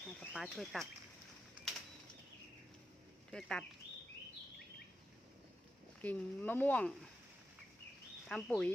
ให้ป๊าป๊าช่วยตัด ช่วยตัด กิ่งมะม่วงทำปุ๋ย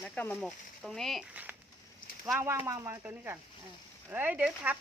แล้วก็มาหมกตรงนี้วางวางวางวางตรงนี้ก่อนเอ้ยเดี๋ยวทับ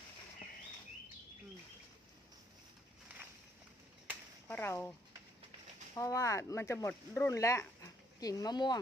เพราะเรา เพราะว่ามันจะหมดรุ่นแล้วกิ่งมะม่วง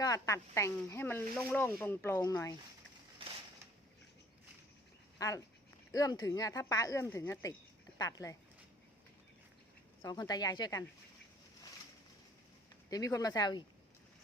ก็ตัดแต่งให้มันโล่งๆโปร่งๆหน่อยอะเอื้อมถึงอะถ้าป้าเอื้อมถึงอะติดตัดเลยสองคนตายายช่วยกัน เดี๋ยวมีคนมาแซวอีก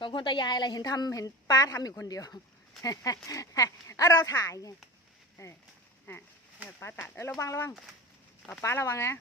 สองคนตายายอะไรเห็นทำเห็นป้าทำอยู่คนเดียวเอาเราถ่ายไงเออป้าตัดเออระวังระวังป้าระวังนะ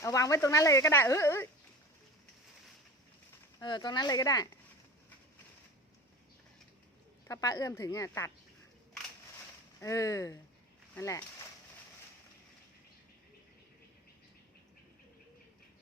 เอาวางไว้ตรงนั้นเลยก็ได้เออเออเออตรงนั้นเลยก็ได้ ถ้าป้าเอื้อมถึงอะตัด เออ นั่นแหละ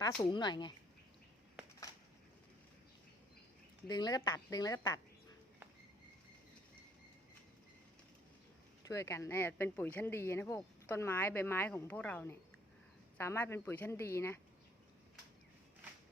ป้าสูงหน่อยไง ดึงแล้วก็ตัด ดึงแล้วก็ตัด ช่วยกันเนี่ยเป็นปุ๋ยชั้นดีนะพวกต้นไม้ใบไม้ของพวกเราเนี่ย สามารถเป็นปุ๋ยชั้นดีนะ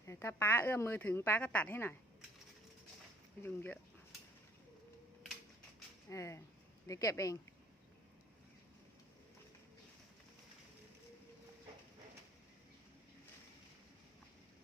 แต่ถ้าป้าเอื้อมมือถึงป้าก็ตัดให้หน่อยยุงเยอะ เออ เดี๋ยวเก็บเอง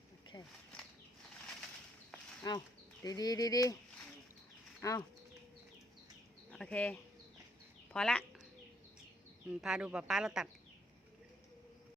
โอเคเอาดีดีดีดีๆเอาโอเค พอละ พาดูป้าป้าเราตัด